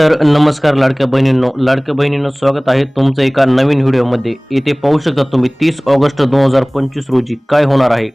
तर नमस्कार लाडक्या बहिणींनो लाडक्या बहिणींनो स्वागत आहे तुमचं एका नवीन व्हिडिओमध्ये. येथे पाहू शकता तुम्ही तीस ऑगस्ट दोन हजार पंचवीस रोजी काय होणार आहे.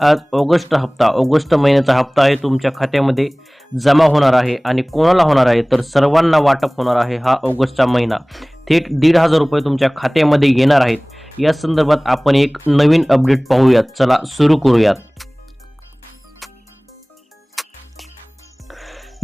आज ऑगस्ट हप्ता ऑगस्ट महिन्याचा हप्ता आहे तुमच्या खात्यामध्ये जमा होणार आहे आणि कोणाला होणार आहे तर सर्वांना वाटप होणार आहे हा ऑगस्टचा महिना. थेट दीड हजार रुपये तुमच्या खात्यामध्ये येणार आहेत. या संदर्भात आपण एक नवीन अपडेट पाहूयात. चला सुरू करूयात.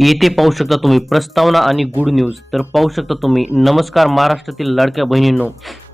येथे पाहू शकता तुम्ही प्रस्तावना आणि गुड न्यूज तर पाहू शकता तुम्ही नमस्कार महाराष्ट्रातील लाडक्या बहिणींनो.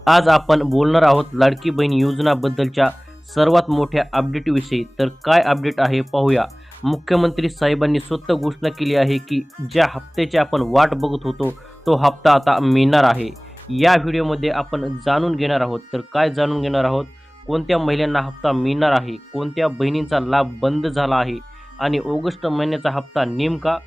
आज आपण बोलणार आहोत लाडकी बहीण योजनाबद्दलच्या सर्वात मोठ्या अपडेटविषयी तर काय अपडेट आहे पाहूया. मुख्यमंत्री साहेबांनी स्वतः घोषणा केली आहे की ज्या हप्त्याची आपण वाट बघत होतो तो हप्ता आता मिळणार आहे. या व्हिडिओमध्ये आपण जाणून घेणार आहोत. तर काय जाणून घेणार आहोत? कोणत्या महिलांना हप्ता मिळणार आहे? कोणत्या बहिणींचा लाभ बंद झाला आहे? आणि ऑगस्ट महिन्याचा हप्ता नेमका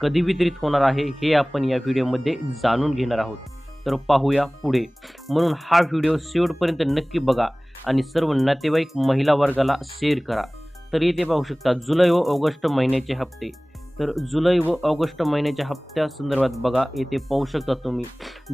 कधी वितरित होणार आहे हे आपण या व्हिडिओमध्ये जाणून घेणार आहोत. तर पाहूया पुढे. म्हणून हा व्हिडिओ शेवटपर्यंत नक्की बघा आणि सर्व नातेवाईक महिला वर्गाला शेअर करा. तर येथे पाहू शकता जुलै व ऑगस्ट महिन्याचे हप्ते. तर जुलै व ऑगस्ट महिन्याच्या हप्त्या संदर्भात बघा येथे पाहू शकता तुम्ही.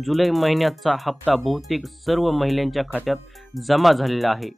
जुलै महिन्याचा हप्ता बहुतेक सर्व महिलांच्या खात्यात जमा झालेला आहे.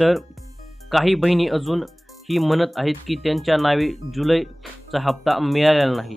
तर काही बहिणी अजून ही म्हणत आहेत की त्यांच्या नावे जुलैचा हप्ता मिळालेला नाही.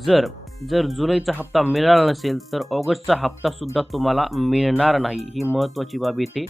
जर जर जुलैचा हप्ता मिळाला नसेल तर ऑगस्टचा हप्तासुद्धा तुम्हाला मिळणार नाही ही महत्त्वाची बाब येथे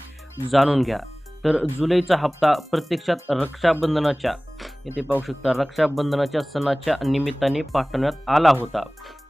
जाणून घ्या. तर जुलैचा हप्ता प्रत्यक्षात रक्षाबंधनाच्या येथे पाहू शकता रक्षाबंधनाच्या सणाच्या निमित्ताने पाठवण्यात आला होता.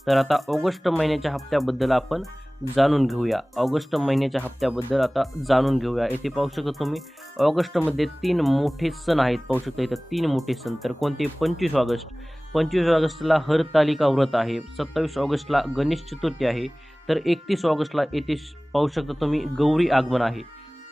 तर आता ऑगस्ट महिन्याच्या हप्त्याबद्दल आपण जाणून घेऊया. ऑगस्ट महिन्याच्या हप्त्याबद्दल आता जाणून घेऊया. येथे पाहू शकता तुम्ही ऑगस्टमध्ये तीन मोठे सण आहेत. पाहू शकता इथं तीन मोठे सण. तर कोणते? पंचवीस ऑगस्ट. पंचवीस ऑगस्टला हरतालिका व्रत आहे. सत्तावीस ऑगस्टला गणेश चतुर्थी आहे. तर एकतीस ऑगस्टला येथे पाहू शकता तुम्ही गौरी आगमन आहे.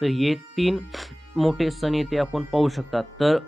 तर हे तीन मोठे सण येथे आपण पाहू शकता. तर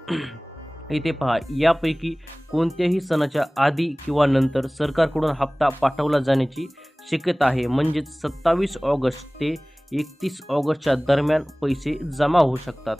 इथे पहा यापैकी कोणत्याही सणाच्या आधी किंवा नंतर सरकारकडून हप्ता पाठवला जाण्याची शक्यता आहे. म्हणजेच सत्तावीस ऑगस्ट ते एकतीस ऑगस्टच्या दरम्यान पैसे जमा होऊ शकतात.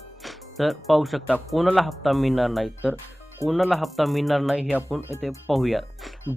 तर पाहू शकता कोणाला हप्ता मिळणार नाही? तर कोणाला हप्ता मिळणार नाही हे आपण इथे पाहूया.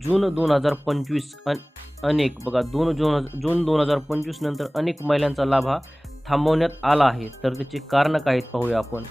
जून दोन हजार पंचवीस अन अनेक बघा दोन जून जून दोन हजार पंचवीस नंतर अनेक महिलांचा लाभ हा थांबवण्यात आला आहे. तर त्याचे कारणं काय आहेत पाहूया आपण.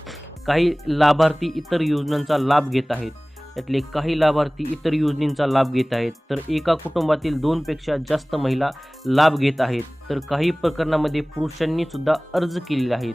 काही लाभार्थी इतर योजनांचा लाभ घेत आहेत. त्यातले काही लाभार्थी इतर योजनेंचा लाभ घेत आहेत. तर एका कुटुंबातील दोनपेक्षा जास्त महिला लाभ घेत आहेत. तर काही प्रकरणामध्ये पुरुषांनी सुद्धा अर्ज केलेले आहेत.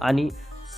आणि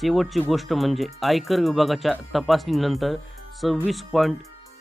शेवटची गोष्ट म्हणजे आयकर विभागाच्या तपासणीनंतर सव्वीस पॉईंट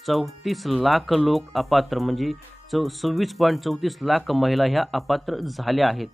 चौतीस लाख लोक अपात्र म्हणजे चौ सव्वीस पॉईंट चौतीस लाख महिला ह्या अपात्र झाल्या आहेत.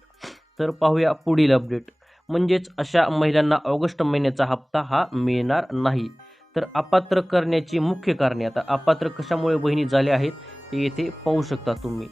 तर पाहूया पुढील अपडेट. म्हणजेच अशा महिलांना ऑगस्ट महिन्याचा हप्ता हा मिळणार नाही. तर अपात्र करण्याची मुख्य कारणे आता अपात्र कशामुळे बहिणी झाल्या आहेत ते येथे पाहू शकता तुम्ही.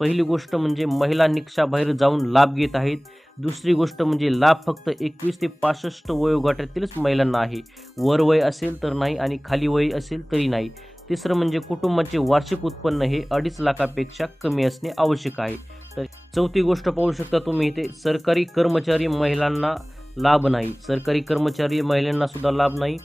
पहिली गोष्ट म्हणजे महिला निकषाबाहेर जाऊन लाभ घेत आहेत. दुसरी गोष्ट म्हणजे लाभ फक्त एकवीस ते पासष्ट वयोगटातीलच महिलांना आहे. वर वय असेल तर नाही आणि खाली वय असेल तरी नाही. तिसरं म्हणजे कुटुंबाचे वार्षिक उत्पन्न हे अडीच लाखापेक्षा कमी असणे आवश्यक आहे. तर चौथी गोष्ट पाहू शकता तुम्ही इथे सरकारी कर्मचारी महिलांना लाभ नाही. सरकारी कर्मचारी महिलांना सुद्धा लाभ नाही.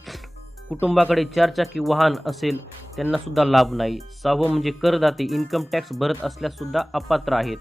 कुटुंबाकडे चारचाकी वाहन असेल त्यांना सुद्धा लाभ नाही. सहावं म्हणजे करदाते इन्कम टॅक्स भरत असल्याससुद्धा अपात्र आहेत.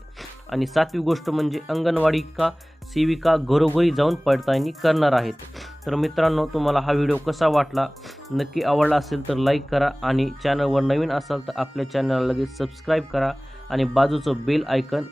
आणि सातवी गोष्ट म्हणजे अंगणवाडी का सेविका घरोघरी जाऊन पडताळणी करणार आहेत. तर मित्रांनो तुम्हाला हा व्हिडिओ कसा वाटला नक्की आवडला असेल तर लाईक करा आणि चॅनलवर नवीन असाल तर आपल्या चॅनलला लगेच सबस्क्राईब करा आणि बाजूचं बेल आयकन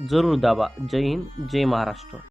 जरूर दाबा. जय हिंद जय महाराष्ट्र.